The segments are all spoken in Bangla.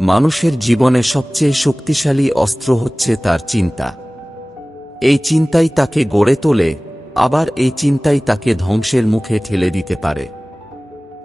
মানুষের জীবনে সবচেয়ে শক্তিশালী অস্ত্র হচ্ছে তার চিন্তা। এই চিন্তাই তাকে গড়ে তোলে, আবার এই চিন্তাই তাকে ধ্বংসের মুখে ঠেলে দিতে পারে।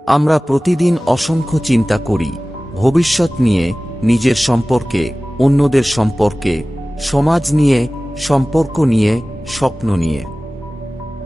আমরা প্রতিদিন অসংখ্য চিন্তা করি, ভবিষ্যৎ নিয়ে, নিজের সম্পর্কে, অন্যদের সম্পর্কে, সমাজ নিয়ে, সম্পর্ক নিয়ে, স্বপ্ন নিয়ে।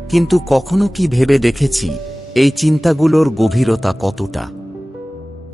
কিন্তু কখনো কি ভেবে দেখেছি, এই চিন্তাগুলোর গভীরতা কতটা?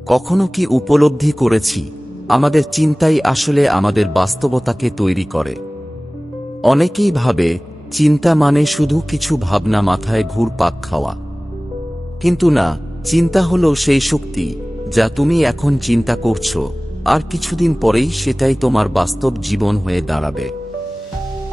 কখনো কি উপলব্ধি করেছি? আমাদের চিন্তাই আসলে আমাদের বাস্তবতাকে তৈরি করে। অনেকেই ভাবে, চিন্তা মানে শুধু কিছু ভাবনা মাথায় ঘুরপাক খাওয়া। কিন্তু না, চিন্তা হলো সেই শক্তি, যা তুমি এখন চিন্তা করছ, আর কিছুদিন পরেই সেটাই তোমার বাস্তব জীবন হয়ে দাঁড়াবে।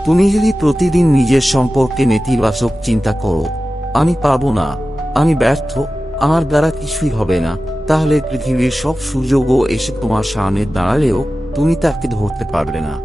তুমি যদি প্রতিদিন নিজের সম্পর্কে নেতিবাচক চিন্তা করো, আমি পারব না, আমি ব্যর্থ, আমার দ্বারা কিছুই হবে না তাহলে পৃথিবীর সব সুযোগও এসে তোমার সামনে দাঁড়ালেও তুমি তাকে ধরতে পারবে না।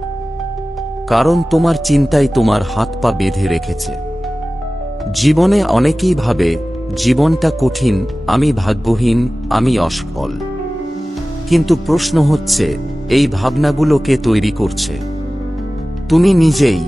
কারণ তোমার চিন্তাই তোমার হাত পা বেঁধে রেখেছে। জীবনে অনেকেই ভাবে, জীবনটা কঠিন, আমি ভাগ্যহীন, আমি অসফল। কিন্তু প্রশ্ন হচ্ছে, এই ভাবনাগুলোকে তৈরি করছে? তুমি নিজেই।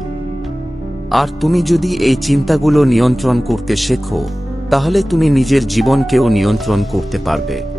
আর তুমি যদি এই চিন্তাগুলো নিয়ন্ত্রণ করতে শেখো, তাহলে তুমি নিজের জীবনকেও নিয়ন্ত্রণ করতে পারবে।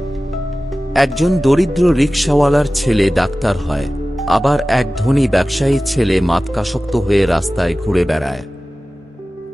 একজন দরিদ্র রিক্সাওয়ালার ছেলে ডাক্তার হয়, আবার এক ধনী ব্যবসায়ী ছেলে মাতকাসক্ত হয়ে রাস্তায় ঘুরে বেড়ায়।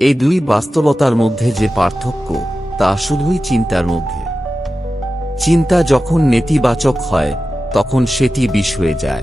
এই দুই বাস্তবতার মধ্যে যে পার্থক্য, তা শুধুই চিন্তার মধ্যে। চিন্তা যখন নেতিবাচক হয়, তখন সেটি বিষ হয়ে যায়।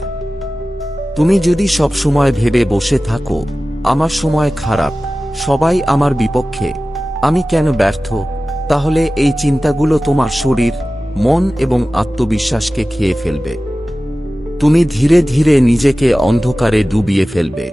তুমি যদি সব সময় ভেবে বসে থাকো, আমার সময় খারাপ, সবাই আমার বিপক্ষে, আমি কেন ব্যর্থ? তাহলে এই চিন্তাগুলো তোমার শরীর মন এবং আত্মবিশ্বাসকে খেয়ে ফেলবে। তুমি ধীরে ধীরে নিজেকে অন্ধকারে ডুবিয়ে ফেলবে।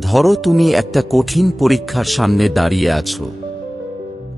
ধরো তুমি একটা কঠিন পরীক্ষার সামনে দাঁড়িয়ে আছো।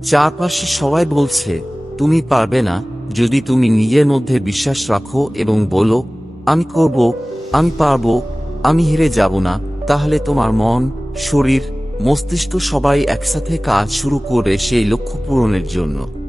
চারপাশে সবাই বলছে, তুমি পারবে না, যদি তুমি নিজের মধ্যে বিশ্বাস রাখো এবং বলো, আমি করব, আমি পারব, আমি হেরে যাব না, তাহলে তোমার মন, শরীর, মস্তিষ্ক সবাই একসাথে কাজ শুরু করে সেই লক্ষ্য পূরণের জন্য।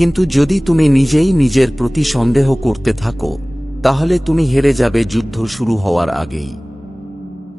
কিন্তু যদি তুমি নিজেই নিজের প্রতি সন্দেহ করতে থাকো, তাহলে তুমি হেরে যাবে যুদ্ধ শুরু হওয়ার আগেই।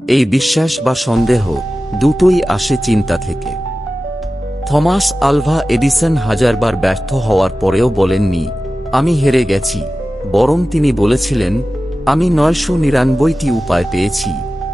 এই বিশ্বাস বা সন্দেহ দুটোই আসে চিন্তা থেকে। থমাস আলভা এডিসন হাজারবার ব্যর্থ হওয়ার পরেও বলেননি, আমি হেরে গেছি। বরং তিনি বলেছিলেন, আমি নয়শো নিরানব্বইটি উপায় পেয়েছি,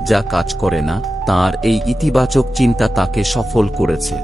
যা কাজ করে না, তার এই ইতিবাচক চিন্তা তাকে সফল করেছে।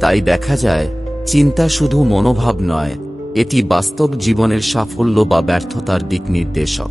তাই দেখা যায় চিন্তা শুধু মনোভাব নয়, এটি বাস্তব জীবনের সাফল্য বা ব্যর্থতার দিক নির্দেশক।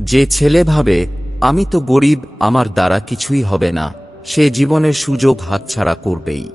যে ছেলে ভাবে, আমি তো গরিব, আমার দ্বারা কিছুই হবে না, সে জীবনের সুযোগ হাতছাড়া করবেই।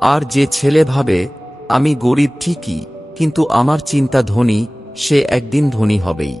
আর যে ছেলে ভাবে, আমি গরিব ঠিকই, কিন্তু আমার চিন্তা ধনী, সে একদিন ধনী হবেই।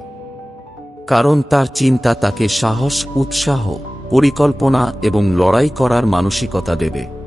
কারণ তার চিন্তা তাকে সাহস, উৎসাহ, পরিকল্পনা এবং লড়াই করার মানসিকতা দেবে।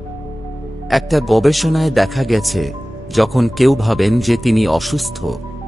একটা গবেষণায় দেখা গেছে, যখন কেউ ভাবেন যে তিনি অসুস্থ,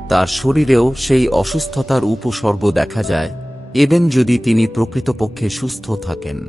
তার শরীরেও সেই অসুস্থতার উপসর্গ দেখা যায় এবং যদি তিনি প্রকৃতপক্ষে সুস্থ থাকেন।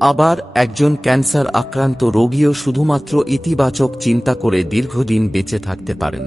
আবার একজন ক্যান্সার আক্রান্ত রোগীও শুধুমাত্র ইতিবাচক চিন্তা করে দীর্ঘদিন বেঁচে থাকতে পারেন।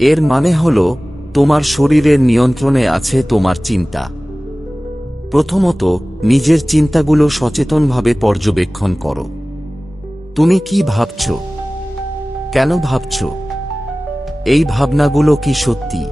এর মানে হল, তোমার শরীরের নিয়ন্ত্রণে আছে তোমার চিন্তা। প্রথমত, নিজের চিন্তাগুলো সচেতনভাবে পর্যবেক্ষণ করো। তুমি কি ভাবছ? কেন ভাবছ? এই ভাবনাগুলো কি সত্যি?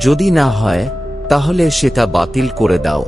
যদি না হয়, তাহলে সেটা বাতিল করে দাও।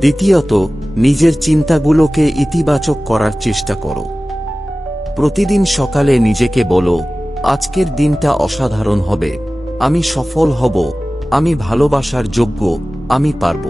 দ্বিতীয়ত, নিজের চিন্তাগুলোকে ইতিবাচক করার চেষ্টা করো। প্রতিদিন সকালে নিজেকে বলো, আজকের দিনটা অসাধারণ হবে। আমি সফল হব। আমি ভালোবাসার যোগ্য। আমি পারব।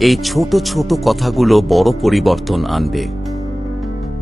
এই ছোট ছোট কথাগুলো বড় পরিবর্তন আনবে।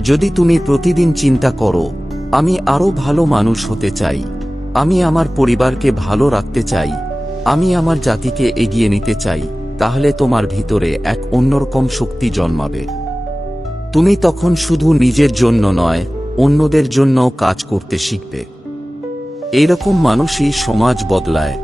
যদি তুমি প্রতিদিন চিন্তা করো, আমি আরও ভালো মানুষ হতে চাই, আমি আমার পরিবারকে ভালো রাখতে চাই, আমি আমার জাতিকে এগিয়ে নিতে চাই, তাহলে তোমার ভিতরে এক অন্যরকম শক্তি জন্মাবে। তুমি তখন শুধু নিজের জন্য নয়, অন্যদের জন্য কাজ করতে শিখবে। এরকম মানুষই সমাজ বদলায়।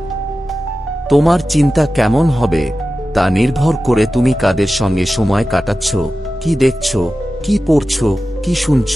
তোমার চিন্তা কেমন হবে, তা নির্ভর করে তুমি কাদের সঙ্গে সময় কাটাচ্ছ, কি দেখছ কি পড়ছ, কি শুনছ?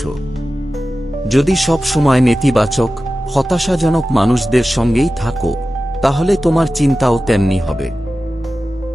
যদি সব সময় নেতিবাচক, হতাশাজনক মানুষদের সঙ্গেই থাকো, তাহলে তোমার চিন্তাও তেমনি হবে।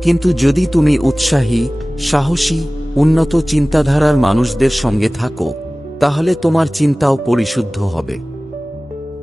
কিন্তু যদি তুমি উৎসাহী, সাহসী, উন্নত চিন্তাধারার মানুষদের সঙ্গে থাকো, তাহলে তোমার চিন্তাও পরিশুদ্ধ হবে।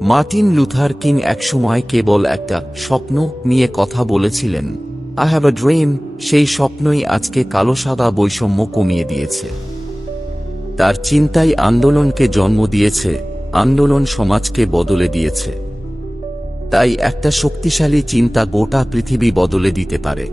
মার্টিন লুথার কিং একসময় কেবল একটা স্বপ্ন নিয়ে কথা বলেছিলেন আই হ্যাভ আ ড্রিম সেই স্বপ্নই আজকে কালো সাদা বৈষম্য কমিয়ে দিয়েছে। তার চিন্তাই আন্দোলনকে জন্ম দিয়েছে, আন্দোলন সমাজকে বদলে দিয়েছে। তাই একটা শক্তিশালী চিন্তা গোটা পৃথিবী বদলে দিতে পারে।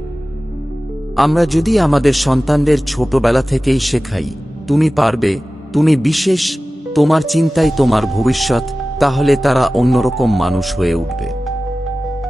আমরা যদি আমাদের সন্তানদের ছোটবেলা থেকেই শেখাই, তুমি পারবে, তুমি বিশেষ, তোমার চিন্তাই তোমার ভবিষ্যৎ, তাহলে তারা অন্যরকম মানুষ হয়ে উঠবে।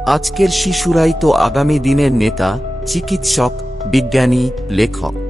আজকের শিশুরাই তো আগামী দিনের নেতা, চিকিৎসক, বিজ্ঞানী, লেখক।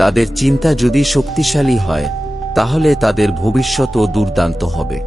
তাদের চিন্তা যদি শক্তিশালী হয়, তাহলে তাদের ভবিষ্যৎও দুর্দান্ত হবে।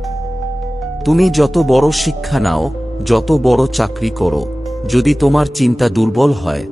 তুমি যত বড় শিক্ষা নাও, যত বড় চাকরি করো, যদি তোমার চিন্তা দুর্বল হয়,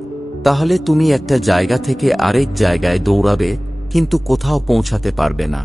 তাহলে তুমি একটা জায়গা থেকে আরেক জায়গায় দৌড়াবে, কিন্তু কোথাও পৌঁছাতে পারবে না।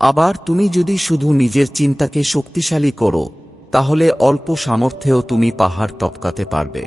আবার তুমি যদি শুধু নিজের চিন্তাকে শক্তিশালী করো, তাহলে অল্প সামর্থ্যেও তুমি পাহাড় টপকাতে পারবে।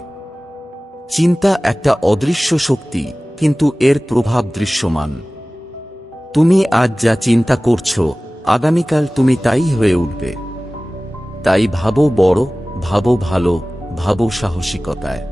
চিন্তা একটা অদৃশ্য শক্তি। কিন্তু এর প্রভাব দৃশ্যমান। তুমি আজ যা চিন্তা করছ, আগামীকাল তুমি তাই হয়ে উঠবে। তাই ভাবো বড়, ভাবো ভালো, ভাবো সাহসিকতায়।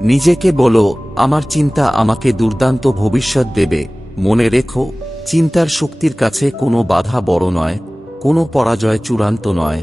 নিজেকে বলো, আমার চিন্তা আমাকে দুর্দান্ত ভবিষ্যৎ দেবে। মনে রেখো, চিন্তার শক্তির কাছে কোনো বাধা বড় নয়, কোনো পরাজয় চূড়ান্ত নয়,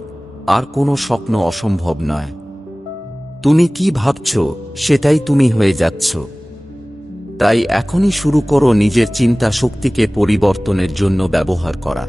আর কোনো স্বপ্ন অসম্ভব নয়। তুমি কি ভাবছ, সেটাই তুমি হয়ে যাচ্ছ। তাই এখনই শুরু করো নিজের চিন্তা শক্তিকে পরিবর্তনের জন্য ব্যবহার করা।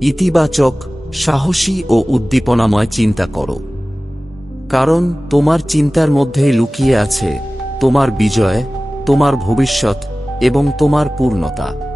ইতিবাচক, সাহসী ও উদ্দীপনাময় চিন্তা করো। কারণ তোমার চিন্তার মধ্যেই লুকিয়ে আছে তোমার বিজয়, তোমার ভবিষ্যৎ এবং তোমার পূর্ণতা।